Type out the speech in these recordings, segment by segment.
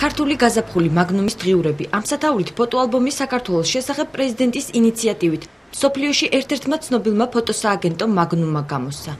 ქართული გაზაფხული მაგნუმის დღიურები ამ სათაურით ფოტოალბომის საქართველოს შესახებ პრეზიდენტის ინიციატივით სოფლიოში ერთ-ერთმა ცნობილმა ფოტოსააგენტომ მაგნუმმა გამოსცა.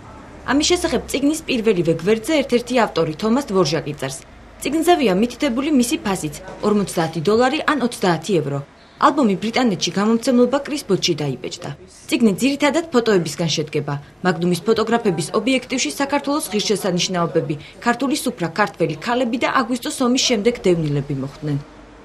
ამის შესახებ ციგნის პირველივე გვერდზე ერთ-ერთი ავტორი თომას დვორჟაკი წერს. ციგნზევია მითითებული მისი ფასიც 50 დოლარი ან 30 ევრო. ალბომი ბრიტანეთში გამომცემლობა კრისბოჩი დაიბეჭდა. ციგნი ძირითადად ფოტოებისგან შედგება. მაგნუმის ფოტოგრაფების ობიექტივში საქართველოს ღირსშესანიშნაობები, ქართული სუფრა, ქართველი ქალები და აგვისტოს ომის შემდეგ დევნილები მოხვდნენ.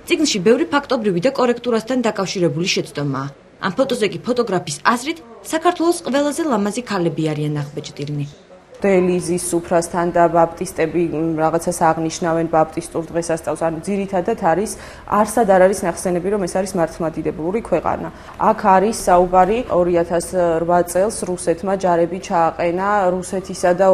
ციგნში ბევრი ფაქტობრივი და კორექტურასთან დაკავშირებული შეცდომაა. ამ ფოტოზე კი ფოტოგრაფის აზრით საქართველოს ყველაზე ლამაზი ქალები არიან აღბეჭდილნი. დელიზის სუფრასთან და ბაპტისტები რაღაცას აღნიშნავენ ბაპტისტურ დღესასწაულს. ანუ ძირითადად არის არსად არ არის ნახსენები, რომ ეს არის მართლმადიდებლური ქვეყანა. აქ არის საუბარი 2008 წელს რუსეთმა ჯარები ჩააყენა რუსეთისა და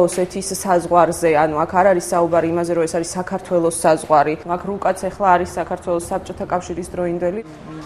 ოსეთის საზღვარზე. ანუ აქ არ არის საუბარი იმაზე, რომ ეს არის საქართველოს საზღვარი. აქ რუკაც ახლა არის საქართველოს საბჭოთა კავშირის დროინდელი.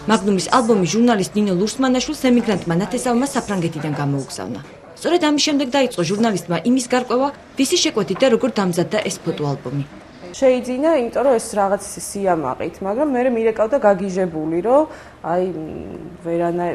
მაგნუმის ალბომი ჟურნალისტ ნინო ლურსმანაშვილს ემიგრანტმა ნათესავმა საფრანგეთიდან გამოუგზავნა. სწორედ ამის შემდეგ დაიწყო ჟურნალისტმა იმის გარკვევა, ვისი შეკვეთით და როგორ დამზადდა ეს ფოტოალბომი. შეიძინა, იმიტომ რომ ეს რაღაც სიამაყით, მაგრამ მე მერეკავდა გაგიჟებული, რომ აი ვერანა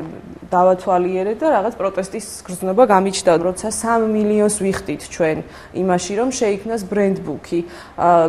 დავათვალიერე და რაღაც პროტესტის გრძნობა გამიჩნდა, როცა 3 მილიონს ვიხდით ჩვენ იმაში, რომ შეიქმნას ბრენდბუქი.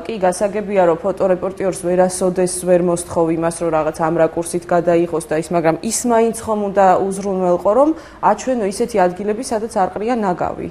კი, გასაგებია, რომ ფოტორეპორტიორს ვერასოდეს ვერ მოსთხოვ იმას, რომ რაღაც ამ რაკურსით გადაიღოს და ის, მაგრამ ის მაინც ხომ უნდა უზრუნველყო, რომ აჩვენო ისეთი ადგილები, სადაც არ ყრია ნაგავი.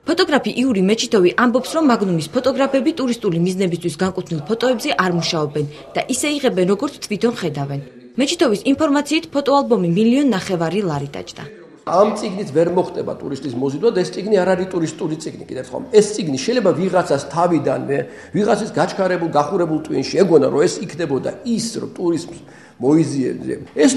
ფოტოგრაფი იური მეჩიტოვი ამბობს, რომ მაგნუმის ფოტოგრაფები ტურისტული მიზნებისთვის განკუთვნილ ფოტოებზე არ მუშაობენ და ისე იღებენ, როგორც თვითონ ხედავენ. მეჩიტოვის ინფორმაციით ფოტოალბომი მილიონ ნახევარი ლარი დაჯდა. ამ ციგნით ვერ მოხდება ტურისტის მოზიდვა და ეს ციგნი არ არის ტურისტული ციგნი კიდევ ხომ. ეს ციგნი შეიძლება ვიღაცას თავიდანვე, ვიღაცის გაჩქარებულ, გახურებულ ტვინში ეგონა, რომ ეს იქნებოდა ის, რომ ტურიზმს მოიზიებზე. ეს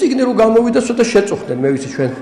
ციგნი რო გამოვიდა, ცოტა შეწუხდნენ მე ვიცი ჩვენ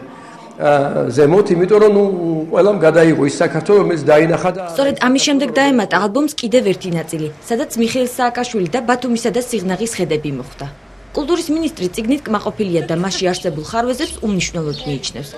ზემოთ, იმიტომ რომ ნუ ყველამ გადაიღო ის საქართველოს რომელიც დაინახა და სწორედ ამის შემდეგ დაემატა ალბომს კიდევ ერთი ნაწილი, სადაც მიხეილ სააკაშვილი და ბათუმისა და სიღნაღის ხედები მოხვდა. კულტურის მინისტრი ციგნით კმაყოფილია და მასში არსებულ ხარვეზებს უნიშნელოდ მიიჩნევს.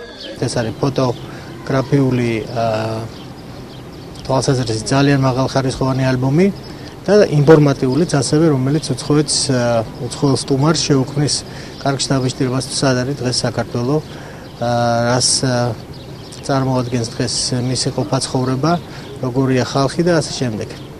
ეს არის ფოტოგრაფიული თვალსაზრისით ძალიან მაღალხარისხოვანი ალბომი და ინფორმატიულიც ასევე, რომელიც უცხოეთს უცხოელ სტუმარს შეუქმნის კარგ შთაბეჭდილებას სად არის დღეს საქართველოს რას წარმოადგენს დღეს მისი ყოფა ცხოვრება, როგორია ხალხი და ასე შემდეგ.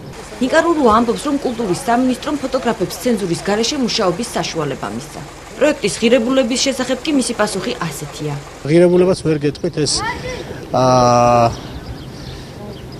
ნიკარურო ამბობს, რომ კულტურის სამინისტრომ ფოტოგრაფებს ცენზურის გარეშე მუშაობის საშუალება მისცა. პროექტის ღირებულების შესახებ კი მისი პასუხი ასეთია. ღირებულებას ვერ გეტყვით ეს აა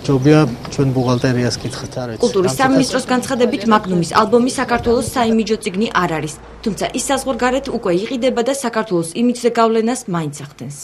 ჯობია ჩვენ ბუღალტერიას კითხეთ არ ვიცი. კულტურის სამინისტროს განცხადებით მაგნუმის ალბომი საქართველოს საიმიჯო ციგნი არ არის, თუმცა ის საზღვარგარეთ უკვე იყიდება და საქართველოს იმიჯზე გავლენას მაინც ახდენს.